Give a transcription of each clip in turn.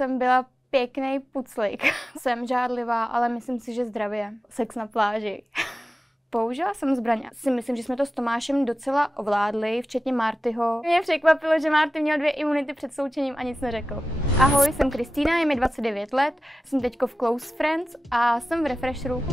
jsem byla pěkný puclík. jsem žádlivá, ale myslím si, že zdravě. Sex na pláži. Použila jsem zbraň. Si myslím, že jsme to s Tomášem docela ovládli, včetně Martyho. Mě překvapilo, že Marty měl dvě imunity před součením a nic neřekl. Ahoj, jsem Kristýna, je mi 29 let, jsem teďko v Close Friends a jsem v Refresheru.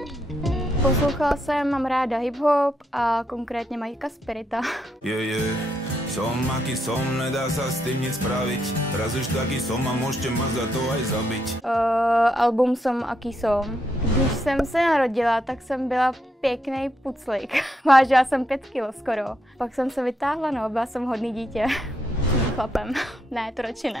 Poslouchala jsem, mám ráda hip-hop a konkrétně Majka Spirita. Yeah, yeah. Som aký som, nedá sa s tým nic spraviť. Raz už taký som a môžete ma za to aj zabiť. Uh, album Som aký som. Když jsem se narodila, tak jsem byla pěkný puclík. Vážila jsem pět kilo skoro. Pak jsem se vytáhla, no, byla jsem hodný dítě. Chlapem. Ne, to radši ne.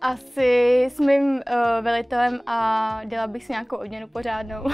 Asi s mým uh, velitelem a dělala bych si nějakou odměnu pořádnou.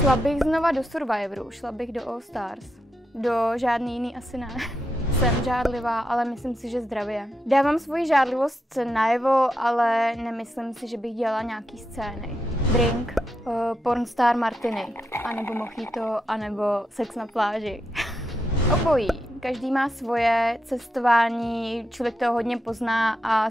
šla bych znova do Survivoru, šla bych do All Stars. Do žádný jiný asi ne. Jsem žádlivá, ale myslím si, že zdravě. Dávám svoji žádlivost najevo, ale nemyslím si, že bych dělala nějaký scény. Drink, uh, pornstar Martiny, anebo mojito, anebo sex na pláži. Obojí. Každý má svoje cestování, člověk to hodně pozná a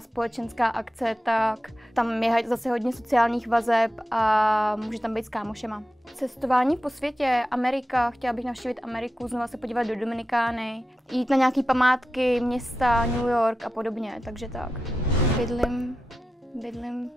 společenská akce, tak tam je zase hodně sociálních vazeb a může tam být s kámošema. Cestování po světě, Amerika, chtěla bych navštívit Ameriku, znova se podívat do Dominikány, jít na nějaké památky, města, New York a podobně, takže tak. Bydlím, bydlím,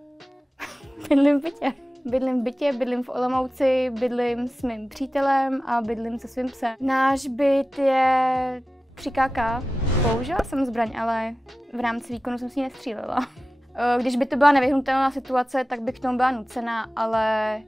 bydlím v bytě. Bydlím v bytě, bydlím v Olomouci, bydlím s mým přítelem a bydlím se svým psem. Náš byt je 3KK. Použila jsem zbraň, ale v rámci výkonu jsem si ji nestřílela. Eh, když by to byla nevyhnutelná situace, tak bych k tomu byla nucena, ale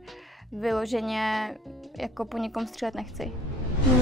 vyloženě jako po někom střílet nechci.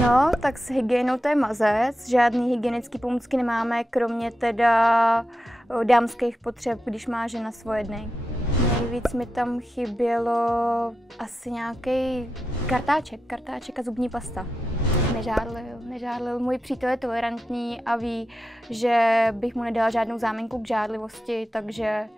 No, tak s hygienou to je mazec. Žádný hygienický pomůcky nemáme, kromě teda eh, dámských potřeb, když má žena svoje dny. Nejvíc mi tam chybělo asi nějaký kartáček, kartáček a zubní pasta. Nežádlil, nežádlil. Můj přítel je tolerantní a ví, že bych mu nedala žádnou záminku k žádlivosti, takže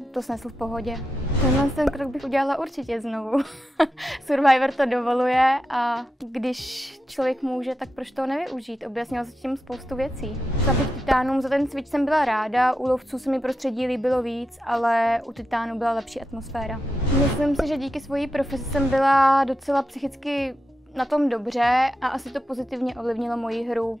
to snesl v pohodě. Tenhle ten krok bych udělala určitě znovu. Survivor to dovoluje a když člověk může, tak proč toho nevyužít? Objasnil se tím spoustu věcí. Za bych titánům, za ten cvič jsem byla ráda, u lovců se mi prostředí líbilo víc, ale u titánů byla lepší atmosféra. Myslím si, že díky svojí profesi jsem byla docela psychicky na tom dobře a asi to pozitivně ovlivnilo moji hru,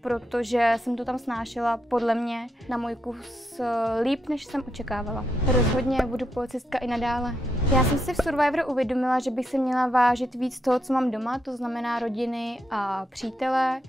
protože jsem to tam snášela podle mě na můj kus eh, líp, než jsem očekávala. Rozhodně budu policistka i nadále. Já jsem si v Survivoru uvědomila, že bych si měla vážit víc toho, co mám doma, to znamená rodiny a přítele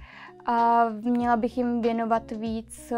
a měla bych jim věnovat víc eh,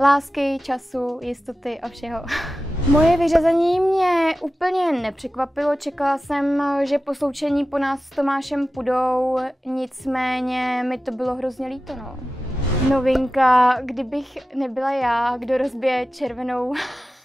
lásky, času, jistoty a všeho. Moje vyřazení mě úplně nepřekvapilo. Čekala jsem, že po sloučení po nás s Tomášem půjdou, nicméně mi to bylo hrozně líto. No. Novinka, kdybych nebyla já, kdo rozbije červenou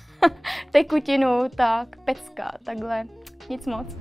tekutinu, tak pecka, takhle, nic moc.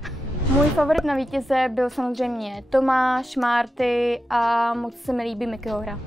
Můj favorit na vítěze byl samozřejmě Tomáš, Marty a moc se mi líbí Mickeyho hra.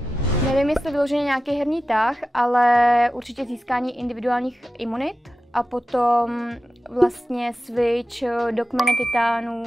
Nevím, jestli vyloženě nějaký herní tah, ale určitě získání individuálních imunit a potom vlastně switch do kmene titánů,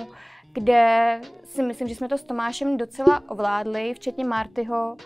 kde si myslím, že jsme to s Tomášem docela ovládli, včetně Martyho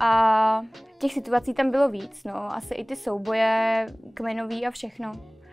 a těch situací tam bylo víc, no, asi i ty souboje, kmenový a všechno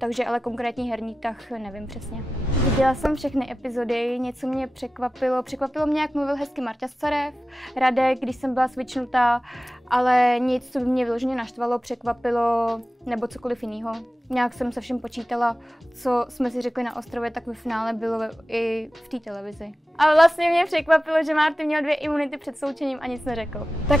takže ale konkrétní herní tah nevím přesně. Viděla jsem všechny epizody, něco mě překvapilo. Překvapilo mě, jak mluvil hezky Marta Scarev, Radek, když jsem byla svičnutá, ale nic, co by mě vyloženě naštvalo, překvapilo nebo cokoliv jiného. Nějak jsem se všem počítala, co jsme si řekli na ostrově, tak ve finále bylo i v té televizi. A vlastně mě překvapilo, že Marty měl dvě imunity před součením a nic neřekl. Tak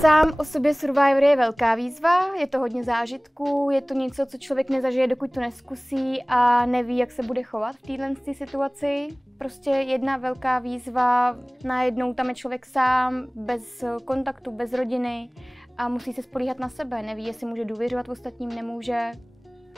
sám o sobě Survivor je velká výzva, je to hodně zážitků, je to něco, co člověk nezažije, dokud to neskusí a neví, jak se bude chovat v této situaci. Prostě jedna velká výzva, najednou tam je člověk sám, bez kontaktu, bez rodiny a musí se spolíhat na sebe, neví, jestli může důvěřovat ostatním, nemůže,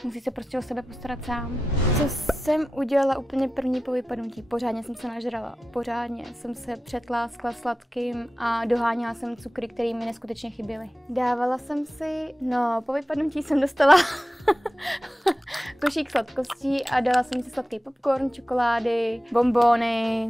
musí se prostě o sebe postarat sám. Co jsem udělala úplně první po vypadnutí? Pořádně jsem se nažrala, pořádně jsem se přetláskla sladkým a doháněla jsem cukry, které mi neskutečně chyběly. Dávala jsem si, no po vypadnutí jsem dostala košík sladkostí a dala jsem si sladký popcorn, čokolády, bombóny,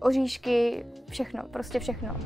oříšky, všechno, prostě všechno.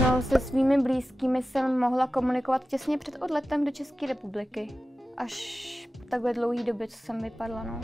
No, se svými blízkými jsem mohla komunikovat těsně před odletem do České republiky. Až takhle dlouhý době, co jsem vypadla, no.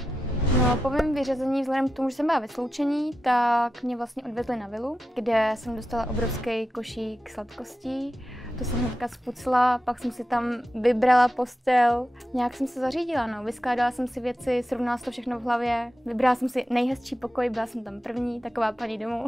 No, po mém vyřazení, vzhledem k tomu, že jsem byla ve sloučení, tak mě vlastně odvezli na vilu, kde jsem dostala obrovský košík sladkostí. To jsem hnedka spucla, pak jsem si tam vybrala postel, nějak jsem se zařídila, no. Vyskládala jsem si věci, srovnala to všechno v hlavě, vybrala jsem si nejhezčí pokoj, byla jsem tam první, taková paní domů.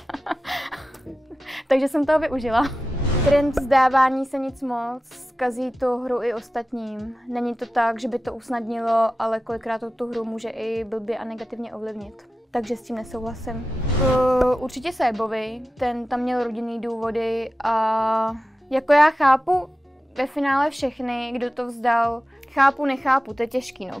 Takže jsem toho využila. Trend vzdávání se nic moc, zkazí tu hru i ostatním. Není to tak, že by to usnadnilo, ale kolikrát to tu hru může i blbě a negativně ovlivnit. Takže s tím nesouhlasím. Uh, určitě Sébovi, ten tam měl rodinný důvody a jako já chápu ve finále všechny, kdo to vzdal, chápu, nechápu, to je těžký, no,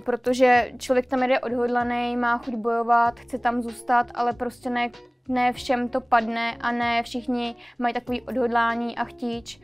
protože člověk tam jde odhodlaný, má chuť bojovat, chce tam zůstat, ale prostě ne ne všem to padne a ne všichni mají takový odhodlání a chtíč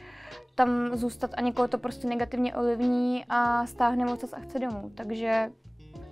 tam zůstat a někoho to prostě negativně ovlivní a stáhne ocas a chce domů. Takže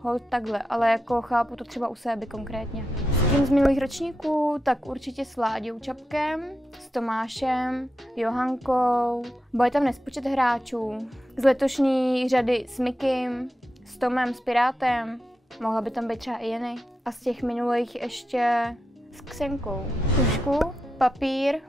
hold takhle, ale jako chápu to třeba u sebe konkrétně. S z minulých ročníků, tak určitě s Láďou Čapkem, s Tomášem, Johankou, bude tam nespočet hráčů. Z letošní řady s Mikim, s Tomem, s Pirátem, mohla by tam být třeba i Jeny. A z těch minulých ještě s ksenkou. Tušku, papír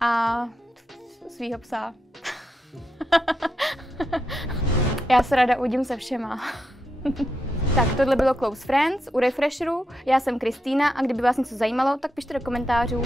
a svýho psa. Já se ráda uvidím se všema. tak tohle bylo Close Friends u Refresheru. Já jsem Kristýna a kdyby vás něco zajímalo, tak pište do komentářů.